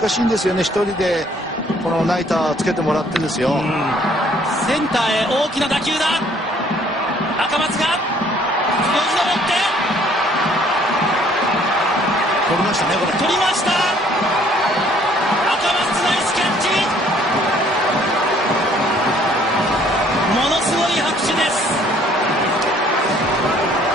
難しいんですよね、一人でこのナイターつけてもらってですよ。センターへ大きな打球だ。赤松がよじ登って取りましたね、これ。取りました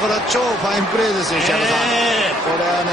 これは超ファインプレーですよ、石原さん。えこれはね、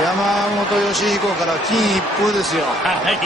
山本義彦から金一封ですよ。はい。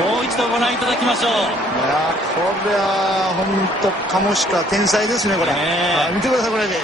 もう一度ご覧いただきましょう。いやーこれは本当カモシカ天才ですねこれ、見てくださいこれで。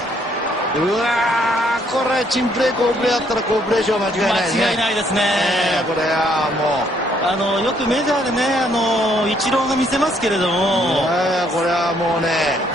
うわーこれチンプレー好プレーやったら好プレー賞間違いないですね。間違いないですね、えーこれはもあのよくメジャーでねあのイチローが見せますけれどうも、えーこれ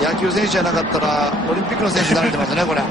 野球選手じゃなかったらオリンピックの選手になれてますねこれ。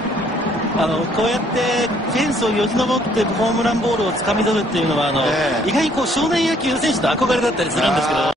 あのこうやってフェンスをよじ登ってホームランボールをつかみ取るっていうのはあの、ええ。意外にこう少年野球選手の憧れだったりするんですけど